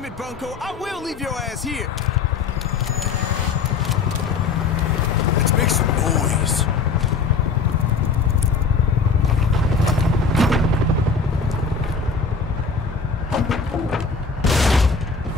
damn it, Bunko. I will leave your ass here. Let's make some noise.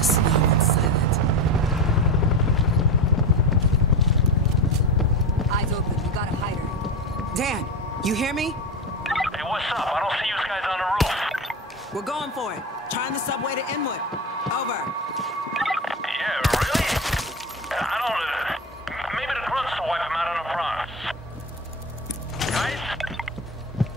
Slow silent. Eyes open. We got a hider. Dan, you hear me? Hey, what's up? I don't see you guys on the roof. We're going for it. Trying the subway to Inwood. Over.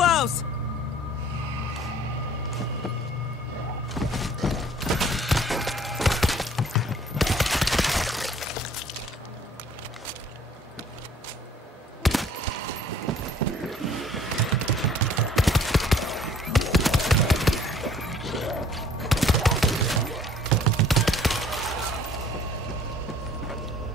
Close.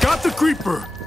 Got the creeper!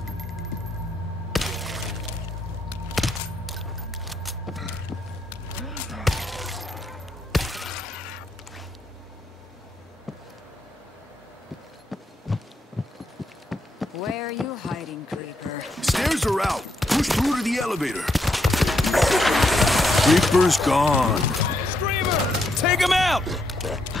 Out!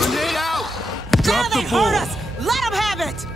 Grenade out! Drop now the they ball. heard us. Let them have it.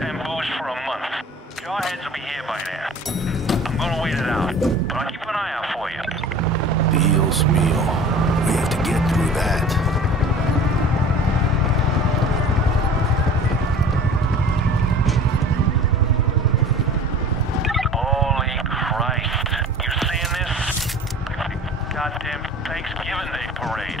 Goddamn Thanksgiving Day parade.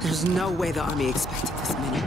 There's no way the army expected this many.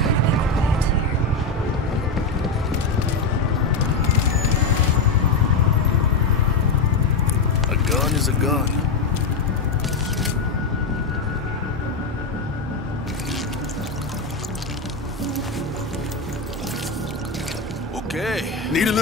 Gotta be quiet here. A gun is a gun.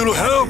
Little help?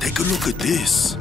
Take a look at this.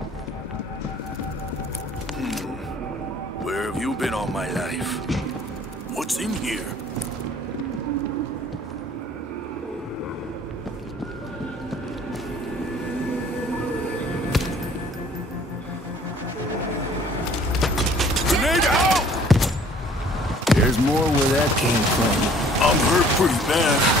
Came from. I'm hurt pretty bad.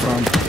From.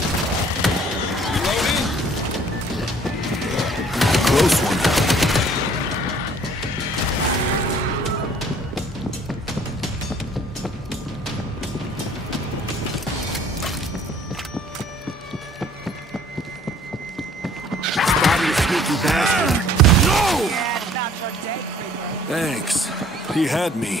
Had me.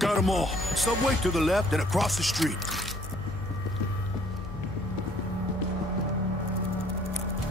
Got them all. Subway to the left and across the street.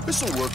This'll work.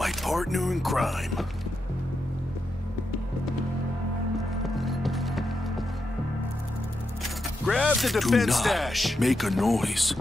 My partner in crime. Grab the Do not stash. make a noise.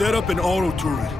Set up an auto turret.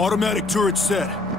Automatic turret set.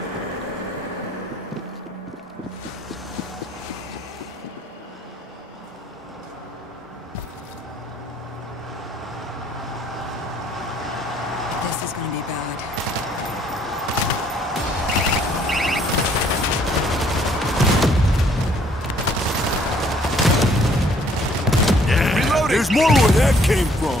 More where that came from.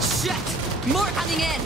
Shit! More coming in!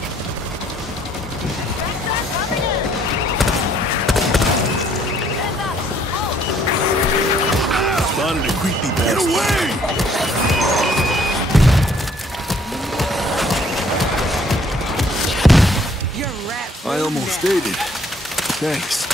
Spotted a creepy Get away! You're rat. I almost it. Thanks.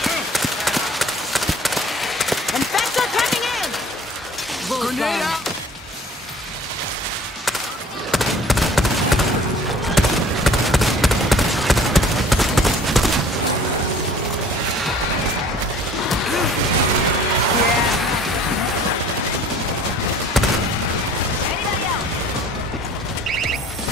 Infector coming in! Grenade out!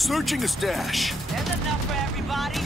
Searching a stash. There's enough for everybody.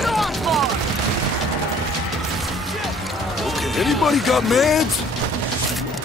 Go on forward! Okay, anybody got meds?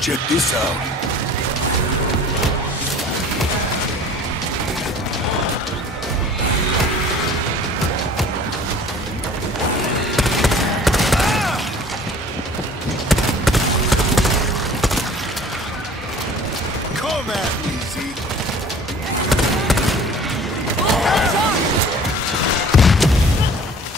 Check this out.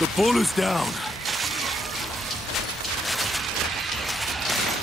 The bull is down.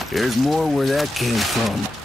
There's more where that came from.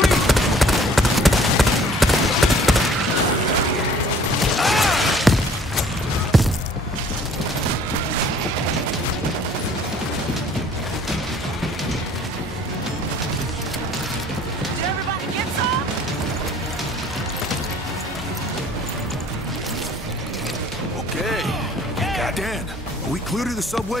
The subway?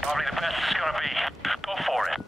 Probably the best it's gonna be. Go for it.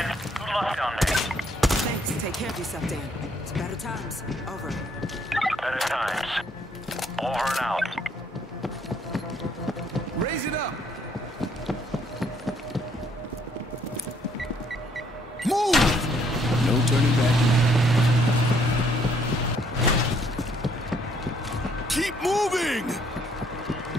And good luck down there. Thanks. Take care of yourself, Dan. It's better times. Over. Better times. Over and out. Raise it up! Move! No turning back.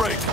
Break!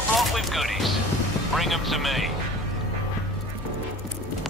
Chock-a-block with goodies. Bring them to me.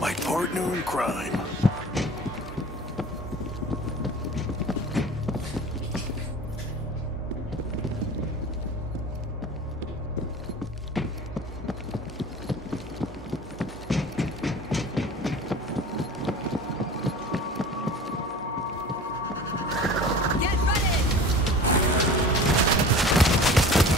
My partner in crime.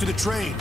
To the train.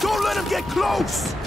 Don't let him get close!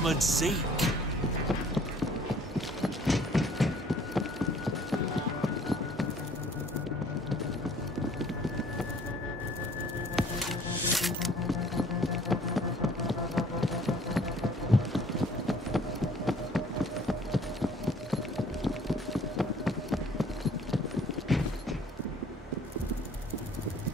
Turn armored Zeke?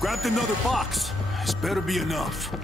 Grabbed another box. This better be enough.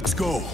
Let's go.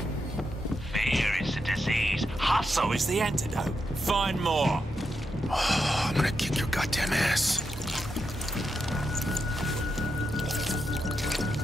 Fear is the disease. Hustle is the antidote. Find more. I'm gonna kick your goddamn ass.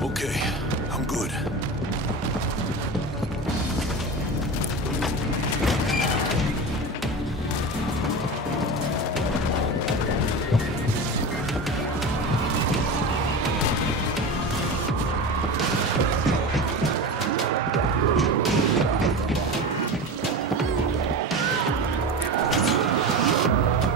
Okay, I'm good.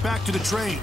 It back to the train.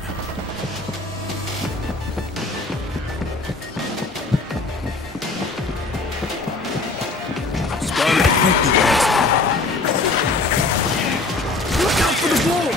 Look out for the wall!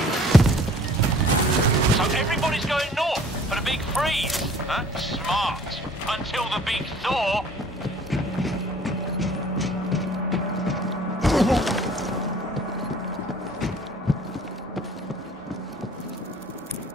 So everybody's going north for the big freeze. Huh? Smart. Until the big thaw.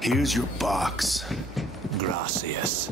Here's your box. Gracias.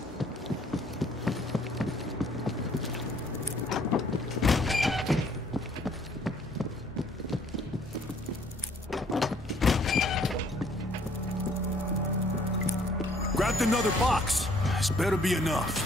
Grabbed another box. This better be enough.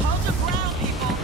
Hold your ground, people!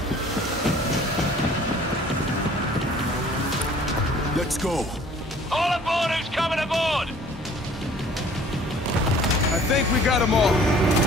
Let's go. All aboard who's coming aboard! Think we got them all.